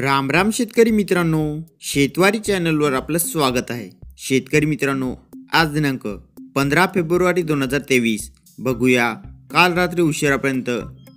राम राम शेतकरी मित्रांनो शेतवारी चॅनलवर आपलं स्वागत आहे. शेतकरी मित्रांनो आज दिनांक पंधरा फेब्रुवारी दोन हजार तेवीस. बघूया काल रात्री उशिरापर्यंत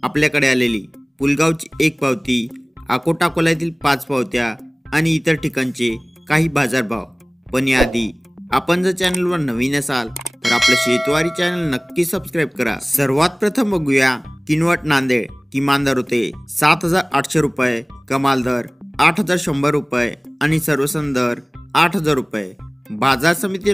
आपल्याकडे आलेली पुलगावची एक पावती अकोटाकोल्यातील पाच पावत्या आणि इतर ठिकाणचे काही बाजारभाव. पण याआधी आपण जर चॅनलवर नवीन असाल तर आपलं शेतवारी चॅनल नक्की सबस्क्राईब करा. सर्वात प्रथम बघूया किनवट नांदेड. किमान दर होते सात हजार आठशे रुपये कमाल दर आठ हजार शंभर रुपये आणि सर्वसन दर आठ हजार रुपये. बाजार समिती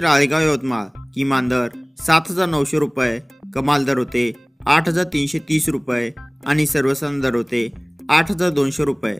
राळेगाव यवतमाळ किमान दर सात हजार नऊशे रुपये कमाल दर होते आठ हजार तीनशे तीस रुपये आणि सर्वसाधारण दर होते आठ हजार दोनशे रुपये.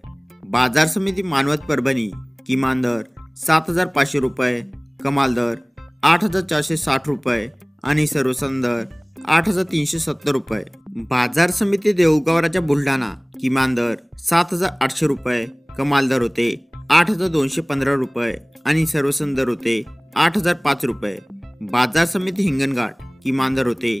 बाजार समिती मानवत परभणी किमान दर सात हजार पाचशे रुपये कमाल दर आठ हजार चारशे साठ रुपये आणि सर्वसंदर दर आठ हजार तीनशे सत्तर रुपये. बाजार समिती देऊगावराच्या बुलढाणा किमान दर सात हजार आठशे रुपये कमाल दर होते आठ हजार दोनशे पंधरा रुपये आणि सर्वसन दर होते आठ हजार पाच रुपये. बाजार समिती हिंगणघाट किमान दर होते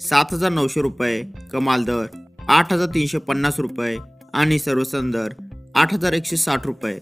सात हजार नऊशे रुपये कमाल दर आठ हजार तीनशे पन्नास रुपये आणि सर्वसन दर आठ हजार एकशे साठ रुपये.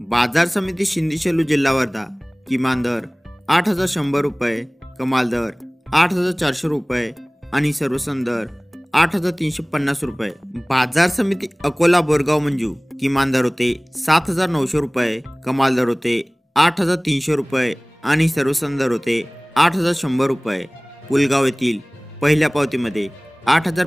बाजार समिती शिंदीशेलू जिल्हा वर्धा किमान दर आठ हजार शंभर रुपये कमाल दर. आठ हजार चारशे रुपये आणि सर्वसाधारण दर. आठ हजार तीनशे पन्नास रुपये. बाजार समिती अकोला बोरगाव मंजू. किमान दर होते सात हजार नऊशे रुपये कमाल दर होते आठ हजार तीनशे रुपये आणि सर्वसाधारण दर होते आठ हजार शंभर रुपये. पुलगाव येथील पहिल्या पावतीमध्ये आठ हजार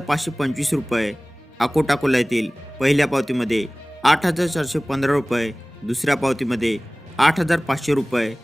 पाचशे पंचवीस रुपये. अकोट अकोला येथील पहिल्या पावतीमध्ये आठ हजार चारशे पंधरा रुपये. दुसऱ्या पावतीमध्ये आठ हजार पाचशे रुपये.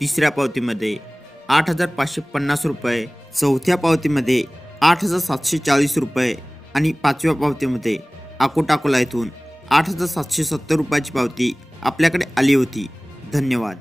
तिसऱ्या पावतीमध्ये आठ हजार पाचशे पन्नास रुपये चौथ्या पावतीमध्ये आठ हजार सातशे चाळीस रुपये आणि पाचव्या पावतीमध्ये अकोटाकोला येथून आठ हजार सातशे सत्तर रुपयाची पावती आपल्याकडे आली होती. धन्यवाद.